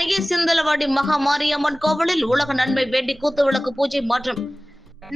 அருகே சிந்தலவாடி மகா மாரியம்மன் கோவிலில் உலக நன்மை வேண்டி கூத்துவிளக்கு பூஜை மற்றும்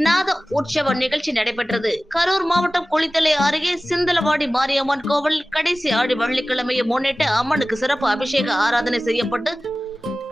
நாத உற்சவ நிகழ்ச்சி நடைபெற்றது. கரூர் மாவட்டம் குளித்தலை அருகே சிந்தலவாடி மாரியம்மன் கோவில் கடைசி ஆடி வெள்ளிக்கிழமையை முன்னிட்டு அம்மனுக்கு சிறப்பு அபிஷேக ஆராதனை செய்யப்பட்டு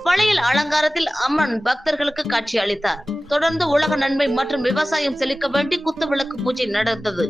வளையல் அலங்காரத்தில் அம்மன் பக்தர்களுக்கு காட்சி அளித்தார். தொடர்ந்து உலக நன்மை மற்றும் விவசாயம் செழிக்க வேண்டி குத்துவிளக்கு பூஜை நடந்தது.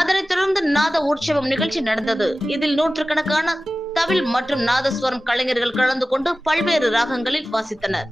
அதனைத் தொடர்ந்து நாத உற்சவம் நிகழ்ச்சி நடந்தது. இதில் நூற்றுக்கணக்கான தவில் மற்றும் நாதஸ்வரம் கலைஞர்கள் கலந்து கொண்டு பல்வேறு ராகங்களில் வாசித்தனர்.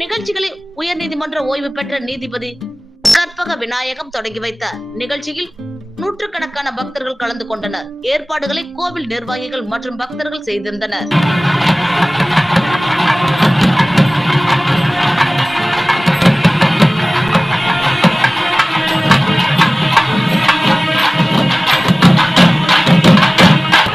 நிகழ்ச்சிகளை உயர்நீதிமன்ற ஓய்வு பெற்ற நீதிபதி கற்பக விநாயகம் தொடங்கி வைத்தார். நிகழ்ச்சியில் நூற்றுக்கணக்கான பக்தர்கள் கலந்து கொண்டனர். ஏற்பாடுகளை கோவில் நிர்வாகிகள் மற்றும் பக்தர்கள் செய்திருந்தனர்.